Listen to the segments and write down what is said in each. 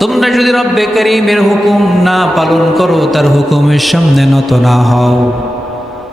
তোমরা যদি রব্বে করিমের হুকুম না পালন করো, তার হুকুমের সামনে নত না হও।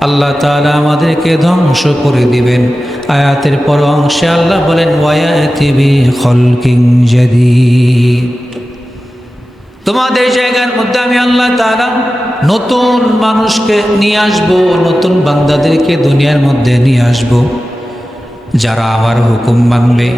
আল্লাহ তাআলা আমাদেরকে ধ্বংস করে দিবেন। আয়াতের পর অংশে আল্লাহ বলেন তোমাদের জায়গার মধ্যে আমি আল্লাহ তাআলা নতুন মানুষকে নিয়ে আসব, নতুন বান্দাদেরকে দুনিয়ার মধ্যে নিয়ে আসব, যারা আমার হুকুম মানবে।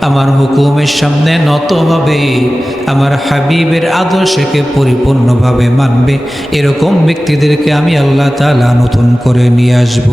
আমার হুকুমের সামনে নত হবে, আমার হাবিবের আদর্শকে পরিপূর্ণভাবে মানবে। এরকম ব্যক্তিদেরকে আমি আল্লাহ তালা নতুন করে নিয়ে আসব।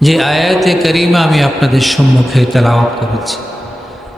যে আয়াতে করিমা আমি আপনাদের সম্মুখে তেলাওয়াত করেছি।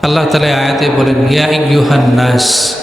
আল্লাহ তালা আয়াতে বলেন, ইয়া ইউহান্নাস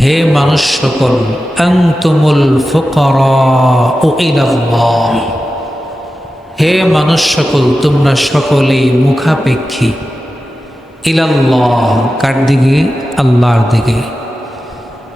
হে মানুষ সকল আংতুমুল ফুকরা হে মানুষ সকল, তোমরা সকলেই মুখাপেক্ষী। ইলাল্লাহ, কার দিকে? আল্লাহর দিকে।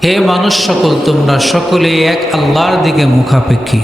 হে মানুষ সকল, তোমরা সকলে এক আল্লাহর দিকে মুখাপেক্ষী।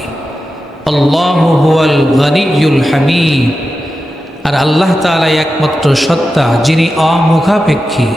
আল্লাহ হুয়াল গনিয়ুল হামিদ। আর আল্লাহ তাআলা একমাত্র সত্তা, যিনি অমুখাপেক্ষী,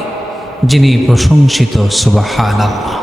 যিনি প্রশংসিত সুবাহান আল্লাহ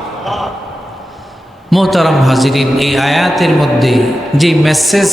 মোহতারাম হাজিরিন, এই আয়াতের মধ্যে যে মেসেজ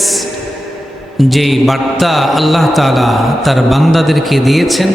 যেই বার্তা আল্লাহ তালা তার বান্দাদেরকে দিয়েছেন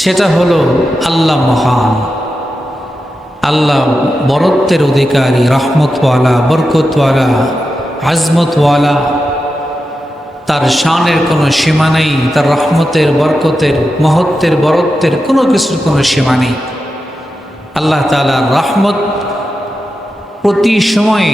সেটা হলো আল্লাহ মহান। আল্লাহ বরত্বের অধিকারী, রহমতওয়ালা, বরকতওয়ালা, আজমতওয়ালা। তার শানের কোনো সীমা নেই, তার রহমতের, বরকতের, মহত্বের, বরত্বের কোনো কিছুর কোনো সীমা নেই। আল্লাহ তালার রহমত প্রতি সময়ে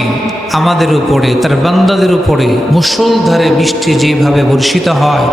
আমাদের উপরে, তার বান্দাদের উপরে মুসলধারে বৃষ্টি যেভাবে বর্ষিত হয়,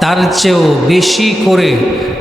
তার চেয়েও বেশি করে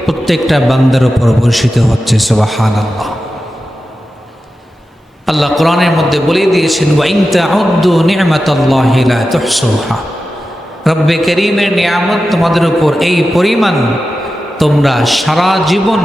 প্রত্যেকটা বান্দার উপর বর্ষিত হচ্ছে সুবাহান আল্লাহ আল্লাহ কোরআনের মধ্যে বলে দিয়েছেন রব্বে করিমের নিয়ামত তোমাদের উপর এই পরিমাণ তোমরা সারা জীবন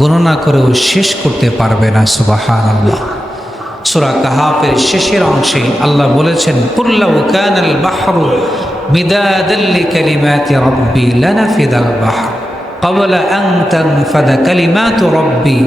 গণনা করেও শেষ করতে পারবে না সুবাহান আল্লাহ সুরা কাহাফের শেষের অংশে আল্লাহ বলেছেন কুল্লাউ কানাল বাহরু মিদাদাল্লি কালিমাতি রব্বি লানাফিদাল قبل أن تنفذ كلمات ربي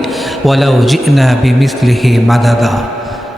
ولو جئنا بمثله مددا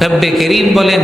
رب كريم বলেন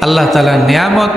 আল্লাহ তাআলার নিয়ামত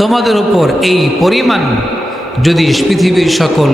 তোমাদের উপর এই পরিমাণ যদি পৃথিবীর সকল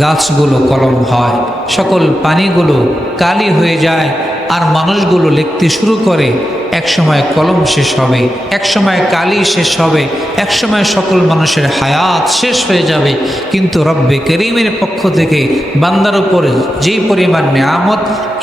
গাছগুলো কলম হয় সকল পানিগুলো কালি হয়ে যায় আর মানুষগুলো লিখতে শুরু করে এক সময় কলম শেষ হবে, এক সময় কালি শেষ হবে, এক সময় সকল মানুষের হায়াত শেষ হয়ে যাবে। কিন্তু রব্বে করিমের পক্ষ থেকে বান্দার উপরে যেই পরিমাণ নেয়ামত,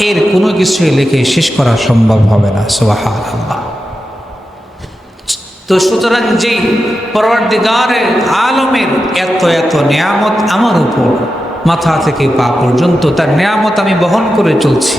এর কোনো কিছুই লিখে শেষ করা সম্ভব হবে না। সোহার আল্লাহ তো সুতরাং যেই পরবর্তীকারের আলমের এত এত নিয়ামত আমার উপর, মাথা থেকে পা পর্যন্ত তার নিয়ামত আমি বহন করে চলছি।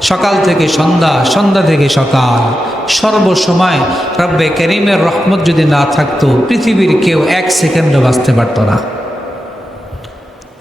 সকাল থেকে সন্ধ্যা সন্ধ্যা থেকে সকাল। সর্বসময় রব্বে করিমের রহমত যদি না থাকতো, পৃথিবীর কেউ এক সেকেন্ডও বাঁচতে পারতো না।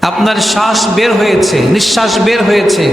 আপনার শ্বাস বের হয়েছে, নিঃশ্বাস বের হয়েছে।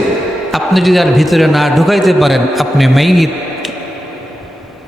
আপনি যদি আর ভিতরে না ঢুকাইতে পারেন, আপনি মাইগিত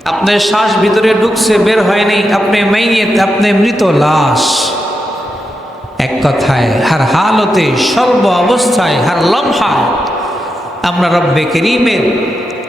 আপনার শ্বাস ভিতরে ঢুকছে, বের হয়নি, আপনি মাইগিত আপনি মৃত লাশ। এক কথায়, হার হালতে, সর্ব অবস্থায়, হার লম্হায় আমরা রব্বে করিমের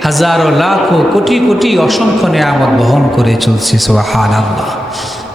হাজারো, লাখো, কোটি কোটি, অসংখ্য নিয়ামত বহন করে চলছি সোহান আল্লাহ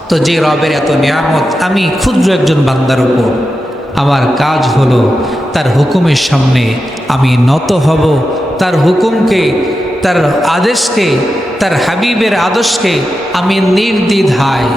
তো যে রবের এত নিয়ামত, আমি ক্ষুদ্র একজন বান্দার উপর। আমার কাজ হলো, তার হুকুমের সামনে আমি নত হব, তার হুকুমকে, তার আদেশকে, তার হাবিবের আদর্শকে আমি নির্দ্বিধায়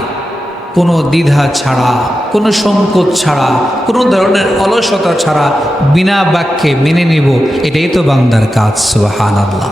কোনো দ্বিধা ছাড়া, কোনো সংকোচ ছাড়া, কোনো ধরনের অলসতা ছাড়া বিনা বাক্যে মেনে নিব, এটাই তো বান্দার কাজ সুবাহান আল্লাহ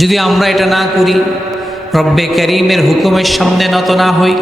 যদি আমরা এটা না করি, রব্বে করিমের হুকুমের সামনে নত না হই,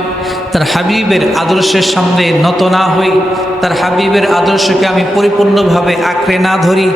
তার হাবিবের আদর্শের সামনে নত না হই, তার হাবিবের আদর্শকে আমি পরিপূর্ণভাবে আঁকড়ে না ধরি,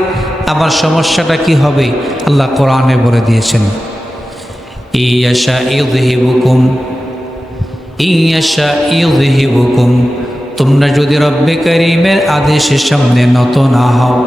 আমার সমস্যাটা কি হবে? আল্লাহ কোরআনে বলে দিয়েছেন ইয়াশা ইউদহিবুকুম ইয়াশা ইউদহিবুকুম তোমরা যদি রব্বে করিমের আদেশের সামনে নত না হও,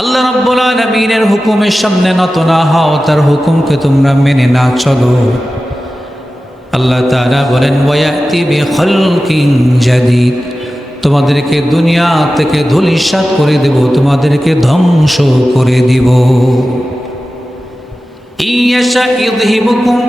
আল্লাহ রব্বুল আলমিনের হুকুমের সামনে নত না হও, তার হুকুমকে তোমরা মেনে না চলো। আল্লাহ তারা বলেন ওয়াতি বি খলকিং জাদিদ, তোমাদেরকে দুনিয়া থেকে ধুলিসাত করে দেব, তোমাদেরকে ধ্বংস করে দিব। ইয়াশা ইউযহিবুকুম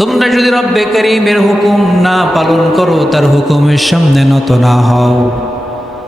তোমরা যদি রব্বে করিমের হুকুম না পালন করো, তার হুকুমের সামনে নত না হও।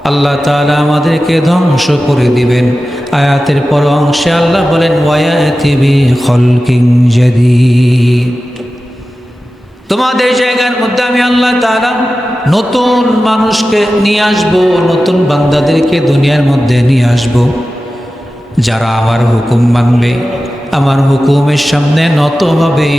আল্লাহ তাআলা আমাদেরকে ধ্বংস করে দিবেন। আয়াতের পর অংশে আল্লাহ বলেন তোমাদের জায়গার মধ্যে আমি আল্লাহ তাআলা নতুন মানুষকে নিয়ে আসব, নতুন বান্দাদেরকে দুনিয়ার মধ্যে নিয়ে আসব, যারা আমার হুকুম মানবে। আমার হুকুমের সামনে নত হবে,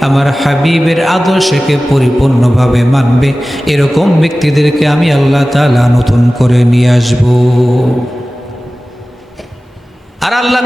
আমার হাবিবের আদর্শকে পরিপূর্ণভাবে মানবে। এরকম ব্যক্তিদেরকে আমি আল্লাহ তালা নতুন করে নিয়ে আসব। আর আল্লাহ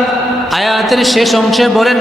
আয়াতের শেষ অংশে বলেন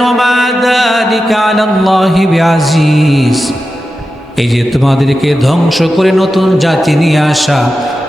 এই যে তোমাদেরকে ধ্বংস করে নতুন জাতি নিয়ে আসা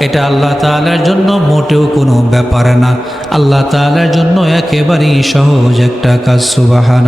এটা আল্লাহ তাআলার জন্য মোটেও কোনো ব্যাপার না। আল্লাহ তাআলার জন্য একেবারেই সহজ একটা কাজ সুবাহান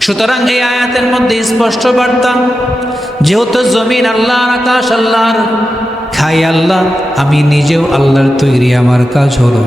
সুতরাং এই আয়াতের মধ্যে স্পষ্ট বার্তা, যেহেতু জমিন আল্লাহর, আকাশ আল্লাহর, খাই আল্লাহ, আমি নিজেও আল্লাহর তৈরি, আমার কাজ হলো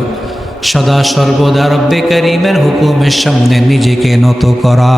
সদা সর্বদা রব্বে করিমের হুকুমের সামনে নিজেকে নত করা।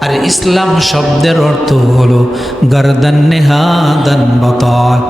আর ইসলাম শব্দের অর্থ হলো গরদান নেহাদন বতার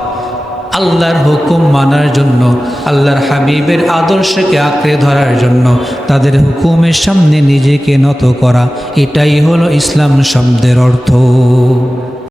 আল্লাহর হুকুম মানার জন্য, আল্লাহর হাবিবের আদর্শকে আঁকড়ে ধরার জন্য, তাদের হুকুমের সামনে নিজেকে নত করা, এটাই হলো ইসলাম শব্দের অর্থ।